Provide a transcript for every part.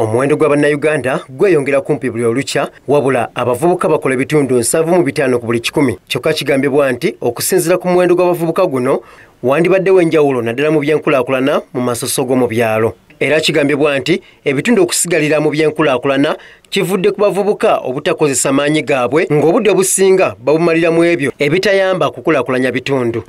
omuwendo gw'abannayuganda gweyongera kumpi buli olukya wabula abavubuka bakola ebitundu nsanvu mu bitaano ku buli kikumi. Kyokka kigambibwa nti okusinziira ku muwendo gw'abavubuka guno wandibaddewo enjawulo naddala mu byenkulaakulana mu masoso g'omu byalo era kigambibwa nti ebitundu okusigalira mu byenkulaakulana kivudde ku bavubuka obutakozesa maanyi gaabwe ng'obudde obusinga babumalira mu ebyo ebitayamba kukulaakulanya bitundu.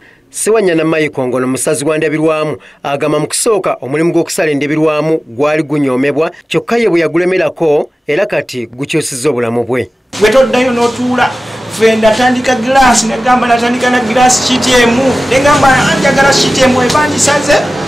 Siwanyana mayiko ngono musazi wa ndabirwamu agamba mu kusooka omulimu gw'okusala endabirwamu gwali gunyoomebwa kyokka ye bwe yagulemerako era kati gukyusizza obulamu bwe. Bwe toddayo n'otuula fe natandika giraasi negamba natandika na giraasi kiti emu negamba njagala kiti emu eba ngisaze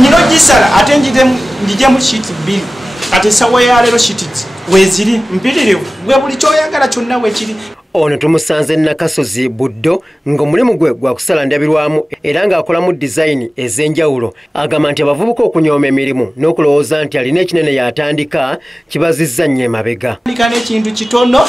nyina ogisala ate njijemu kiti bbiri. Ate sawa yaleero kiti weziri mpitirivu. Bwe buli kyoyagala kyonna wekiri ono tumusanze nakasozi buddo ng'omulimu gwe gwa kusala ndabirwamu era ng'akolamu dizayini ez'enjawulo. Agamba nti abavubuka okunyooma emirimu n'okulowooza nti alina ekinene yatandika kibazizza nnyo emabega. Tandika n'ekintu kitono.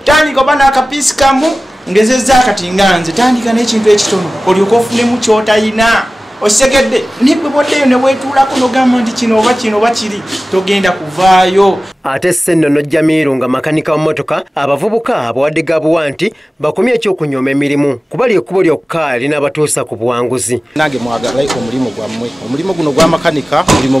Tandika oba n'akapiisi kamu ngezezza akati nga nze tandika n'ekintu ekitono. Olyoka ofunemu kyotayina osegedde nibwe boddeyo ne weetuulako nogamba nti kino oba kino oba kiri togenda kuvaayo. Ate sennono jamiiru nga makanika wa mmotoka abavubuka abawadde gabuwa nti bakomye ekyokunyooma emirimu kuba lyekkubo lyokka linaabatuusa ku buwanguzi. Nange mwagala omulimu gwammwe. Omulimu guno gwa makanika mulimu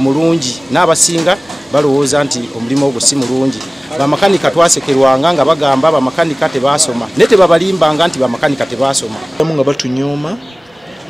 mulungi. N'abasinga balowooza nti omulimu ogwo si mulungi. Bamakanika twasekerwanga nga bagamba bamakanika tebaasoma naye tebabalimbanga nti bamakanika tebaasoma nga batunyooma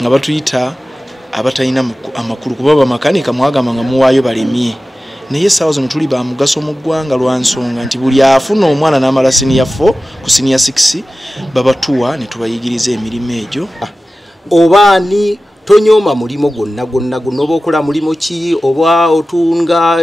nga batuyita abatalina amakulu kuba bamakanika mwagamba nga muwaayo balemye. Naye essaawa zino tuli bamugaso mu ggwanga lwa nsonga nti buli afuna omwana n'amala siniya 4 ku siniya 6 babatuwa ne tubayigiriza emirimu egyo. Obaani tonyooma mulimo gwonna gwonna gwonna oba okola mulimo ki oba otunga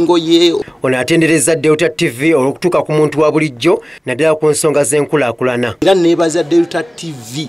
ngoye. Ono atendereza delta tv olw'okutuuka ku muntu wa bulijjo naddala ku nsonga z'enkulaakulana. Era neebaza delta tv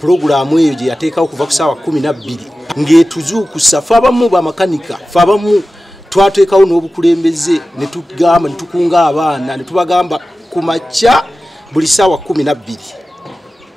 pulogulaamu eyo gye yateekawo kuva ku saawa 12 ng'etuzuukusa fe abamu bamakanika fe abamu twateekawo n'obukulembeze ne tugamba ne tukunga abaana ne tubagamba ku makya buli saawa 12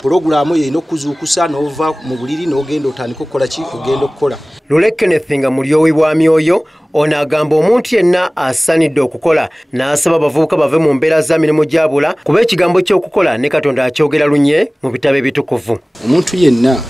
pulogulaamu eyo erina okuzuukusa n'ova mu buliri n'ogenda otandika okukola ki? Ogenda okukola. Lule kenneth nga mulyowi bwa myoyo ono agamba omuntu yenna asaanidde okukola. N'asaba abavubuka bave mu mbeera za mirimu gyabula kuba ekigambo ky'okukola ne katonda akyogera lunye mu bitabo ebitukuvu. Omuntu yenna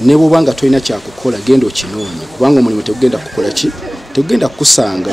ne bwoba nga tolina kyakukola genda okinoonye kubanga omulimu tegugenda kukola ki? Tegugenda kukusanga.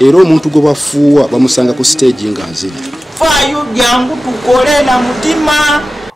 Era omuntu gwe bafuuwa bamusanga ku siteegi nga nziri faayo jangu tukole na mutima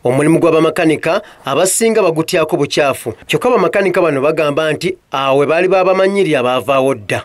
omulimu gw'abamakanika abasinga bagutyako bukyafu. Kyokka abamakanika bano bagamba nti awe baali babamanyirira baavaawo dda